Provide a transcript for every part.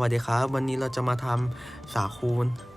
วัสดีครับ วันนี้เราจะมาทำสาคู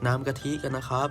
น้ำกะทิกันนะครับ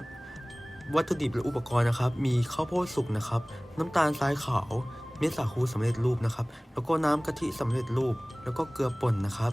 วัตถุดิบและอุปกรณ์นะครับ มีข้าวโพดสุกนะครับ น้ำตาลทรายขาวเม็ดสาคูสำเร็จรูปนะครับ แล้วก็น้ำกะทิสำเร็จรูป แล้วก็เกลือป่นนะครับ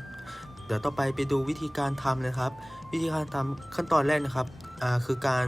เดี๋ยวต่อไปไปดูวิธีการทำเลยครับ วิธีการทำขั้นตอนแรกนะครับอ่าคือการ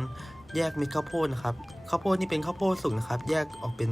แยกเม็ดข้าวโพดนะครับข้าวโพดนี่เป็นข้าวโพดสุกนะครับ แยกออกเป็น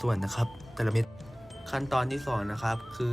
ส่วนๆนะครับ แต่ละเม็ดขั้นตอนที่สองนะครับคือ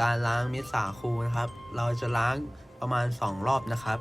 การล้างเม็ดสาคูนะครับ เราจะล้าง ประมาณ 2 รอบนะครับ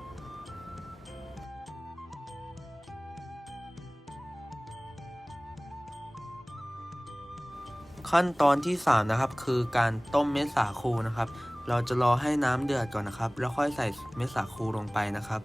ขั้นตอนที่ 3 นะครับ คือการต้มเม็ดสาคูนะครับ เราจะรอให้น้ำเดือดก่อนนะครับ แล้วค่อยใส่เม็ดสาคูลงไปนะครับ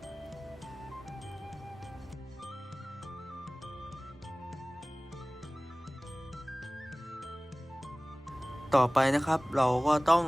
ต่อไปนะครับเราก็ต้อง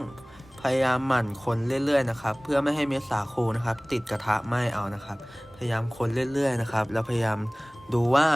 พยายามหมั่นคนเรื่อยๆนะครับ เพื่อไม่ให้เม็ดสาคูนะครับ ติดกระทะไหม้เอานะครับ พยายามคนเรื่อยๆนะครับ แล้วพยายามดูว่า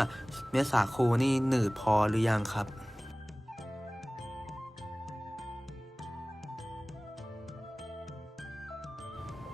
เม็ดสาคูนี่หนืดพอหรือยังครับ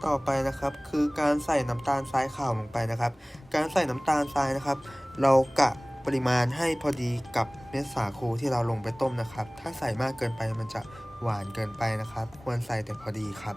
ต่อไปนะครับคือการใส่น้ำตาลทรายขาวลงไปนะครับ การใส่น้ำตาลทรายนะครับ เรากะ ปริมาณให้พอดีกับเม็ดสาคูที่เราลงไปต้มนะครับ ถ้าใส่มากเกินไปมันจะหวานเกินไปนะครับ ควรใส่แต่พอดีครับ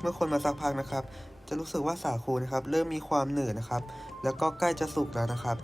เมื่อคนมาสักพักนะครับ จะรู้สึกว่าสาคูนะครับ เริ่มมีความหนืดนะครับ แล้วก็ใกล้จะสุกแล้วนะครับ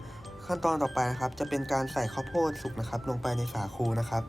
ขั้นตอนต่อไปนะครับ จะเป็นการใส่ข้าวโพดสุกนะครับ ลงไปในสาคูนะครับ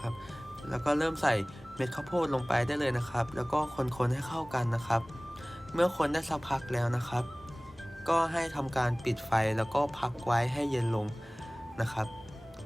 ครับ แล้วก็เริ่มใส่เม็ดข้าวโพดลงไปได้เลยนะครับ แล้วก็คนๆให้เข้ากันนะครับ เมื่อคนได้สักพักแล้วนะครับ ก็ให้ทำการปิดไฟแล้วก็พักไว้ให้เย็นลงนะครับ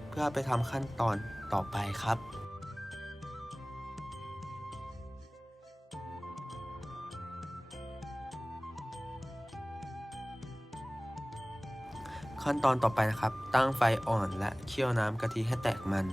เพื่อไปทำขั้นตอนต่อไปครับ ขั้นตอนต่อไปนะครับ ตั้งไฟอ่อนและเคี่ยวน้ำกะทิให้แตกมัน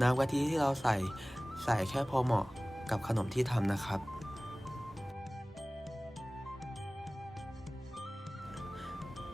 น้ำกะทิที่เราใส่ใส่แค่พอเหมาะกับขนมที่ทำนะครับ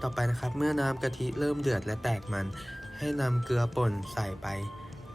ต่อไปนะครับเมื่อน้ำกะทิเริ่มเดือดและแตกมัน ให้นำเกลือป่นใส่ไป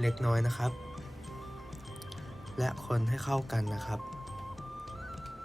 เล็กน้อยนะครับ และคนให้เข้ากันนะครับ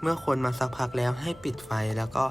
เมื่อคนมาสักพักแล้วให้ปิดไฟแล้วก็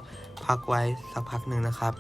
พักไว้สักพักหนึ่งนะครับ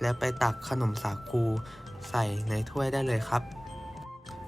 แล้วไปตักขนมสาคูใส่ในถ้วยได้เลยครับ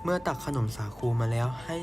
เมื่อตักขนมสาคูมาแล้วให้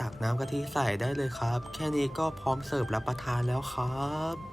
ตักน้ำกะทิใส่ได้เลยครับ แค่นี้ก็พร้อมเสิร์ฟรับประทานแล้วครับ